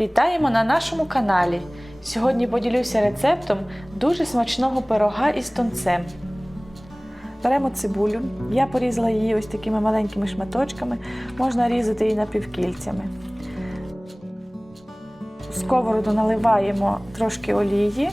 Вітаємо на нашому каналі. Сьогодні поділюся рецептом дуже смачного пирога із тонцем. Беремо цибулю. Я порізала її ось такими маленькими шматочками, можна різати її напівкільцями. В сковороду наливаємо трошки олії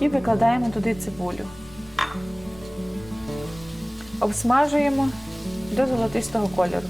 і викладаємо туди цибулю. Обсмажуємо до золотистого кольору.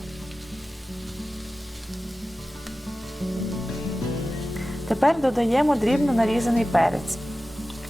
Тепер додаємо дрібно нарізаний перець.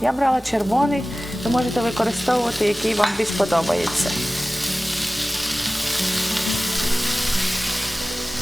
Я брала червоний, ви можете використовувати, який вам більш подобається.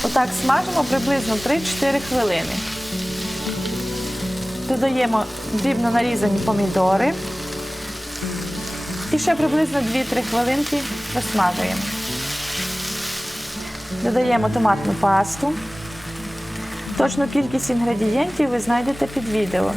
Отак смажимо приблизно 3-4 хвилини. Додаємо дрібно нарізані помідори. І ще приблизно 2-3 хвилинки розсмажуємо. Додаємо томатну пасту. Точну кількість інгредієнтів ви знайдете під відео.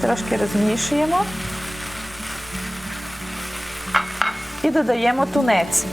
Трошки розмішуємо і додаємо тунець.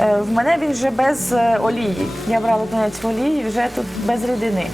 Е, В мене він вже без е, олії. Я брала тунець в олії, вже тут без рідини.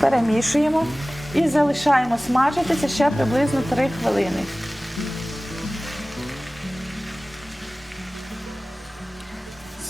Перемішуємо і залишаємо смажитися ще приблизно 3 хвилини.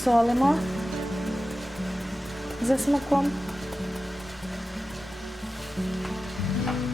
Солимо за смаком.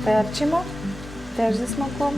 Перчимо теж за смаком.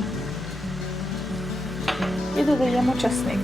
І додаємо часник.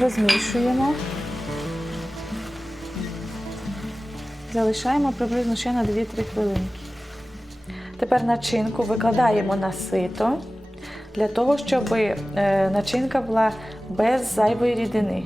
Розмішуємо. Залишаємо приблизно ще на 2-3 хвилинки. Тепер начинку викладаємо на сито для того, щоб е, начинка була без зайвої рідини.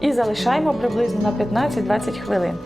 І залишаємо приблизно на 15-20 хвилин.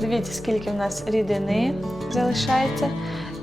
Дивіться, скільки в нас рідини залишається.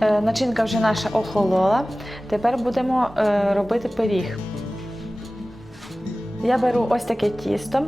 Е, Начинка вже наша охолола. Тепер будемо е, робити пиріг. Я беру ось таке тісто.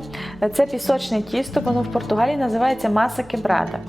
Це пісочне тісто, воно в Португалії називається маса кебрада.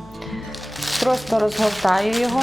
Просто розгортаю його,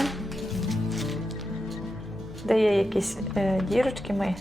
де є якісь е, дірочки, ми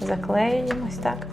заклеюємо ось так.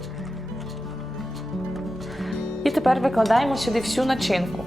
І тепер викладаємо сюди всю начинку.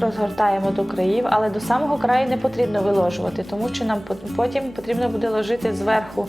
Розгортаємо до країв, але до самого краю не потрібно виложувати, тому що нам потім потрібно буде ложити зверху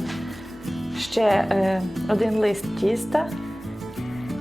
ще е, один лист тіста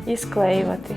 і склеювати.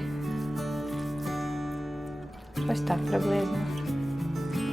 Ось так приблизно.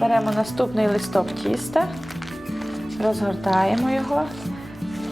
Беремо наступний листок тіста, розгортаємо його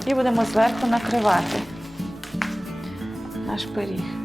і будемо зверху накривати наш пиріг.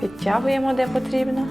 Підтягуємо де потрібно.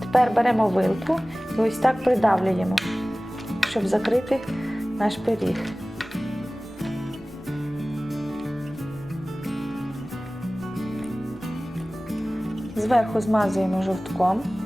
Тепер беремо вилку і ось так придавлюємо, щоб закрити наш пиріг. Зверху змазуємо жовтком.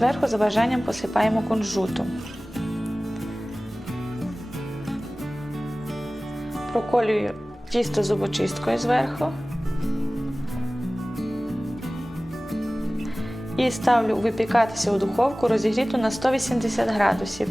Зверху за бажанням посипаємо кунжутом. Проколюю тісто зубочисткою зверху. І ставлю випікатися у духовку розігріту на 180 градусів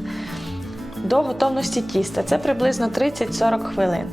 до готовності тіста. Це приблизно 30-40 хвилин.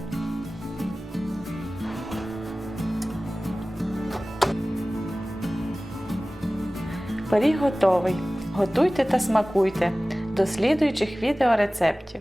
Пиріг готовий. Готуйте та смакуйте. До слідуючих відеорецептів.